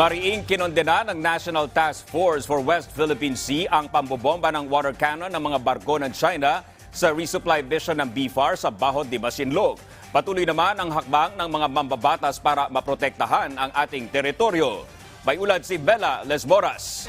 Mariing kinondena ng National Task Force for West Philippine Sea ang pambobomba ng water cannon ng mga barko ng China sa resupply mission ng BFAR sa Bahod de Masinloc. Patuloy naman ang hakbang ng mga mambabatas para maprotektahan ang ating teritoryo. May ulad si Bella Lesboras.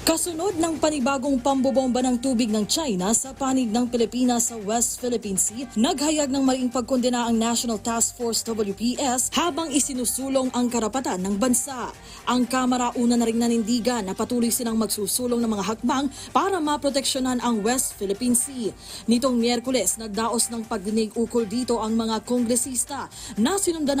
Kasunod ng panibagong pambobomba ng tubig ng China sa panig ng Pilipinas sa West Philippine Sea, naghayag ng maling pagkondena ang National Task Force WPS habang isinusulong ang karapatan ng bansa. Ang Kamara una na rin nanindigan na patuloy silang magsusulong ng mga hakbang para maproteksyonan ang West Philippine Sea. Nitong Miyerkules, nagdaos ng pagdinig ukol dito ang mga kongresista na sinundan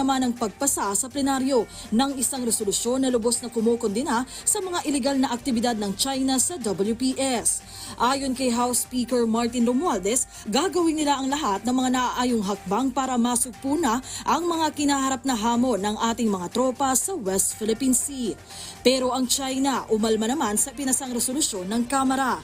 naman ang pagpasa sa plenaryo ng isang resolusyon na lubos na kumukondena sa mga ilegal na aktibidad ng China sa WPS. Ayon kay House Speaker Martin Romualdez, gagawin nila ang lahat ng mga naaayong hakbang para masugpuna ang mga kinaharap na hamon ng ating mga tropa sa West Philippine Sea. Pero ang China umalma naman sa pinasang resolusyon ng Kamara.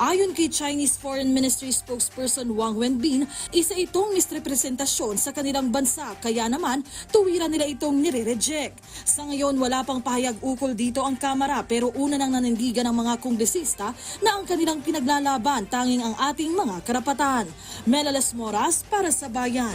Ayon kay Chinese Foreign Ministry spokesperson Wang Wenbin, isa itong misrepresentasyon sa kanilang bansa kaya naman tuwiran nila itong nire-reject. Sa ngayon wala pang pahayag ukol dito ang Kamara pero una nang nanindigan ng mga kongresista na ang kanilang pinaglalaban tanging ang ating mga karapatan. Melales Moras para sa Bayan.